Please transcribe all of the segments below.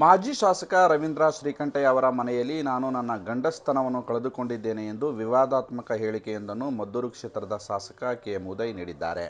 ಮಾಜಿ ಶಾಸಕ ರವೀಂದ್ರ ಶ್ರೀಕಂಠಯ್ಯ ಅವರ ಮನೆಯಲ್ಲಿ ನಾನು ನನ್ನ ಗಂಡಸ್ತನವನ್ನು ಕಳೆದುಕೊಂಡಿದ್ದೇನೆ ಎಂದು ವಿವಾದಾತ್ಮಕ ಹೇಳಿಕೆಯೊಂದನ್ನು ಮದ್ದೂರು ಕ್ಷೇತ್ರದ ಶಾಸಕ ಕೆ. ಉದಯ್ ನೀಡಿದ್ದಾರೆ.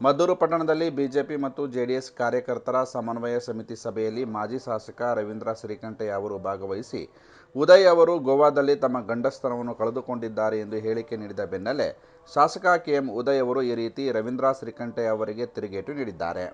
ಮದ್ದೂರು ಪಟ್ಟಣದಲ್ಲಿ ಬಿಜೆಪಿ ಮತ್ತು ಜೆಡಿಎಸ್ ಕಾರ್ಯಕರ್ತರ ಸಮನ್ವಯ ಸಮಿತಿ ಸಭೆಯಲ್ಲಿ ಮಾಜಿ ಶಾಸಕ ರವೀಂದ್ರ ಶ್ರೀಕಂಠಯ್ಯ ಅವರು ಭಾಗವಹಿಸಿ, ಉದಯ್ ಅವರು ಗೋವಾದಲ್ಲಿ ತಮ್ಮ ಗಂಡಸ್ತನವನ್ನು ಕಳೆದುಕೊಂಡಿದ್ದಾರೆ ಎಂದು ಹೇಳಿಕೆ ನೀಡಿದ ಬೆನ್ನಲ್ಲೇ ಶಾಸಕ ಕೆ. ಉದಯ್ ಅವರು ಈ ರೀತಿ ರವೀಂದ್ರ ಶ್ರೀಕಂಠಯ್ಯ ಅವರಿಗೆ ತಿರುಗೇಟು ನೀಡಿದ್ದಾರೆ.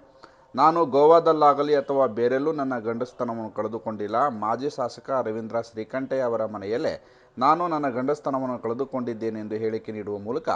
ನಾನು ಗೋವಾದಲ್ಲಾಗಲಿ ಅಥವಾ ಬೇರೆಲ್ಲೂ ನನ್ನ ಗಂಡಸ್ತನವನ್ನು ಕಳೆದುಕೊಂಡಿಲ್ಲ ಮಾಜಿ ಶಾಸಕ ರವೀಂದ್ರ ಶ್ರೀಕಂಠಯ್ಯ ಅವರ ಮನೆಯಲ್ಲೇ ನಾನು ನನ್ನ ಗಂಡಸ್ತನವನ್ನು ಕಳೆದುಕೊಂಡಿದ್ದೇನೆ ಎಂದು ಹೇಳಿಕೆ ನೀಡುವ ಮೂಲಕ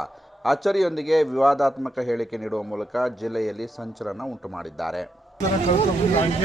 ಅಚ್ಚರಿಯೊಂದಿಗೆ ವಿವಾದಾತ್ಮಕ ಹೇಳಿಕೆ ನೀಡುವ ಮೂಲಕ ಜಿಲ್ಲೆಯಲ್ಲಿ ಸಂಚಲನ ಉಂಟು ಮಾಡಿದ್ದಾರೆ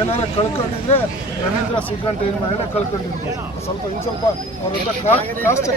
ಏನಾರ ಕಳ್ಕೊಂಡಿದ್ರೆ ರವೀಂದ್ರ ಶ್ರೀಕಂಠ ಏನು ಮೇಲೆ ಕಳ್ಕೊಂಡಿದ್ರು. ಸ್ವಲ್ಪ ಇನ್ನು ಸ್ವಲ್ಪ ಅವರೆಲ್ಲ ಕಾಸ್ಟ್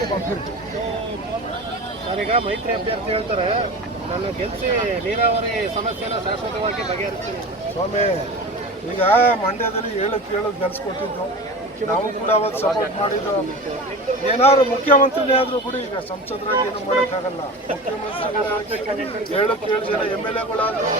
ಈಗ ಮೈತ್ರಿ ಅಭ್ಯರ್ಥಿ ಹೇಳ್ತಾರೆ. ನಾನು ಗೆಲ್ಲಿಸಿ ನೀರಾವರಿ ಸಮಸ್ಯೆನ ಶಾಶ್ವತವಾಗಿ ಬಗೆಹರಿಸ್ತೀನಿ. ಸ್ವಾಮಿ, ಈಗ ಮಂಡ್ಯದಲ್ಲಿ ಏಳು ಕೇಳು ಗೆಲ್ಸ್ಕೊಟ್ಟಿದ್ದು. ನಾವು ಕೂಡ ಅವತ್ತು ಸಪೋರ್ಟ್ ಮಾಡಿದ್ದು. ಏನಾದ್ರು ಮುಖ್ಯಮಂತ್ರಿನೇ ಆದ್ರೂ ಬಿಡಿ, ಈಗ ಸಂಸದರಾಗಿ ಏನು ಮಾಡೋಕ್ಕಾಗಲ್ಲ. ಮುಖ್ಯಮಂತ್ರಿಗಳಾಗಿ ಏಳು ಏಳು ಜನ ಎಂ ಎಲ್ ಎಗಳಾದ್ರು,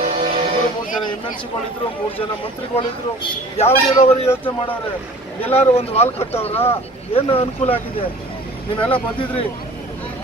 ಮೂರು ಜನ ಎಂ ಎಲ್ ಸಿಗಳಿದ್ರು, ಮೂರು ಜನ ಮಂತ್ರಿಗಳಿದ್ರು. ಯಾವ ನೀರಾವರಿ ಯೋಚನೆ ಮಾಡೋರೆ? ಎಲ್ಲರೂ ಒಂದು ವಾಲ್ ಕಟ್ಟವ್ರ? ಏನು ಅನುಕೂಲ ಆಗಿದೆ? ನೀವೆಲ್ಲ ಬಂದಿದ್ರಿ.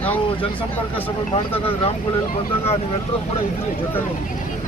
ನಾವು ಜನಸಂಪರ್ಕ ಸಭೆ ಮಾಡಿದಾಗ ಗ್ರಾಮಗಳಲ್ಲಿ ಬಂದಾಗ ನೀವೆಲ್ಲರೂ ಕೂಡ ಇದ್ರಿ ಜೊತೆಲಿ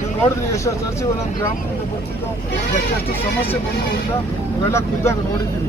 ನೀವು ನೋಡಿದ್ರೆ ಎಷ್ಟು ಚರ್ಚೆ ಒಂದೊಂದು ಗ್ರಾಮದಿಂದ ಬರ್ತಿದ್ದು ಎಷ್ಟೆಷ್ಟು ಸಮಸ್ಯೆ ಬಂದು ಅಂತ ಅವೆಲ್ಲ ಖುದ್ದಾಗ ನೋಡಿದ್ದೀವಿ.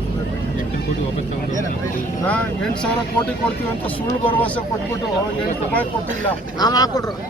ನಾ ಎಂಟು ಸಾವಿರ ಕೋಟಿ ಕೊಡ್ತೀವಿ ಅಂತ ಸುಳ್ಳು ಭರವಸೆ ಕೊಟ್ಬಿಟ್ಟು ಎಂಟು ರೂಪಾಯಿ ಕೊಟ್ಟಿಲ್ಲ.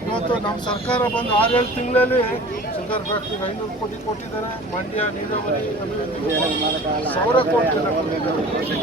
ಇವತ್ತು ನಮ್ಮ ಸರ್ಕಾರ ಬಂದು ಆರೇಳು ತಿಂಗಳಲ್ಲಿ ಶುಗರ್ ಫ್ಯಾಕ್ಟ್ರಿಗೆ ಐನೂರು ಕೋಟಿ ಕೊಟ್ಟಿದ್ದಾರೆ ಮಂಡ್ಯ ನೀರಾವರಿ ಸಾವಿರ ಕೋಟಿ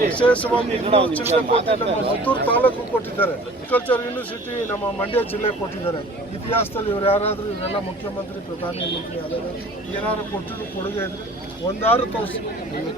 ವಿಶೇಷವಾಗಿ ಇನ್ನೂರು ಮದ್ದೂರು ತಾಲೂಕು ಕೊಟ್ಟಿದ್ದಾರೆ. ಅಗ್ರಿಕಲ್ಚರ್ ಯೂನಿವರ್ಸಿಟಿ ನಮ್ಮ ಮಂಡ್ಯ ಜಿಲ್ಲೆ ಕೊಟ್ಟಿದ್ದಾರೆ. ಇತಿಹಾಸದಲ್ಲಿ ಇವ್ರು ಯಾರಾದರೂ ಇವರೆಲ್ಲ ಮುಖ್ಯಮಂತ್ರಿ ಪ್ರಧಾನಿ ಮಂತ್ರಿ ಏನಾದ್ರು ಕೊಟ್ಟರು ಕೊಡುಗೆ ಇದ್ರೆ ಒಂದಾರು ತೋರಿಸಿ.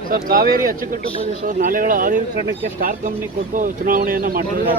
ಸರ್ ಕಾವೇರಿ ಅಚ್ಚುಕಟ್ಟು ಪ್ರದೇಶ ನಾಲೆಗಳ ಆಧುನೀಕರಣಕ್ಕೆ ಸ್ಟಾರ್ ಕಂಪ್ನಿ ಕೊಟ್ಟು ಚುನಾವಣೆಯನ್ನ ಮಾಡಿದ್ದಾರೆ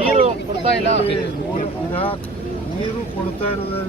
ನೀರು ಕೊಡ್ತಾ ಇಲ್ಲ. ನೀರು ಕೊಡ್ತಾ ಇರೋದ್ರ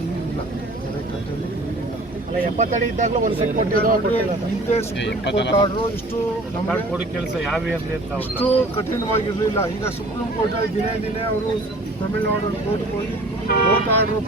ನೀರಿಲ್ಲ. ಅಲ್ಲ ಎಪ್ಪತ್ತಡಿ ಇದ್ದಾಗಲೂ ಒಂದು ಸೆಟ್ ಕೊಟ್ಟಿದ್ದು ಹಿಂದೆ ಸುಪ್ರೀಂ ಕೋರ್ಟ್ ಆರ್ಡರ್ ಇಷ್ಟು ನಮಗೆ ಕೆಲಸ ಯಾವೇ ಅಂತ ಇಷ್ಟು ಕಠಿಣವಾಗಿರಲಿಲ್ಲ. ಈಗ ಸುಪ್ರೀಂ ಕೋರ್ಟ್ ದಿನೇ ದಿನೇ ಅವರು ತಮಿಳುನಾಡು ಕೋರ್ಟ್ಗೆ ಹೋಗಿ ಕೋರ್ಟ್ ಆರ್ಡರ್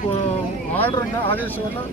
ಆರ್ಡ್ರನ್ನ ಆದೇಶವನ್ನು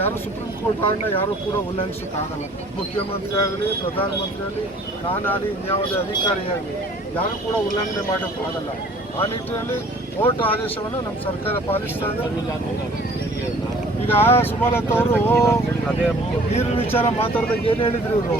ಯಾರು ಸುಪ್ರೀಂ ಕೋರ್ಟ್ ಆರ್ಡ್ನ ಯಾರು ಕೂಡ ಉಲ್ಲಂಘಿಸೋಕ್ಕಾಗಲ್ಲ. ಮುಖ್ಯಮಂತ್ರಿ ಆಗಲಿ ಪ್ರಧಾನಮಂತ್ರಿ ಆಗಲಿ ನಾನಾಗಲಿ ಇನ್ಯಾವುದೇ ಅಧಿಕಾರಿಯಾಗಲಿ ಯಾರು ಕೂಡ ಉಲ್ಲಂಘನೆ ಮಾಡೋಕ್ಕಾಗಲ್ಲ. ಆ ನಿಟ್ಟಿನಲ್ಲಿ ಕೋರ್ಟ್ ಆದೇಶವನ್ನು ನಮ್ಮ ಸರ್ಕಾರ ಪಾಲಿಸ್ತಾ ಇದೆ. ಈಗ ಸುಮಲತಾ ಅವರು ನೀರು ವಿಚಾರ ಮಾತಾಡಿದಾಗ ಏನು ಹೇಳಿದ್ರು ಇವರು?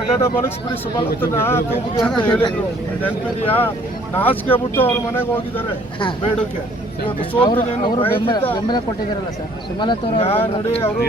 ಅಡ್ಡಾಡ ಮಲಗಿಸ್ಬಿಡಿ ಸುಮಲತನ ತೂಬಿಗೆ ಅಂತ ಹೇಳಿದ್ರು. ನೆನಪಿದೆಯಾ ನಾಚಿಕೆ ಬಿಟ್ಟು ಅವ್ರ ಮನೆಗೆ ಹೋಗಿದ್ದಾರೆ ಬೇಡಕ್ಕೆ. ಇವತ್ತು ಕೊಟ್ಟಿದ್ದಾರಲ್ಲ ಸರ್. ಸುಮಲತಾ ನೋಡಿ ಅವರು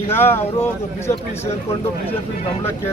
ಈಗ ಅವರು ಬಿಜೆಪಿ ಸೇರ್ಕೊಂಡು ಬಿಜೆಪಿ ಬೆಂಬಲಕ್ಕೆ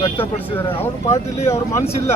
ವ್ಯಕ್ತಪಡಿಸಿದ್ದಾರೆ. ಅವ್ರ ಪಾರ್ಟಿಲಿ ಅವ್ರ ಮನಸ್ಸಿಲ್ಲ.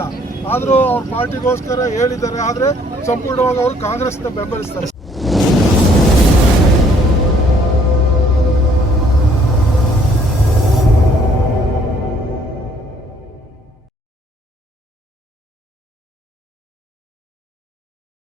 ಆದರೂ ಅವ್ರ ಪಾರ್ಟಿಗೋಸ್ಕರ ಹೇಳಿದ್ದಾರೆ ಆದರೆ ಸಂಪೂರ್ಣವಾಗಿ ಅವರು ಕಾಂಗ್ರೆಸ್ನ ಬೆಂಬಲಿಸ್ತಾರೆ.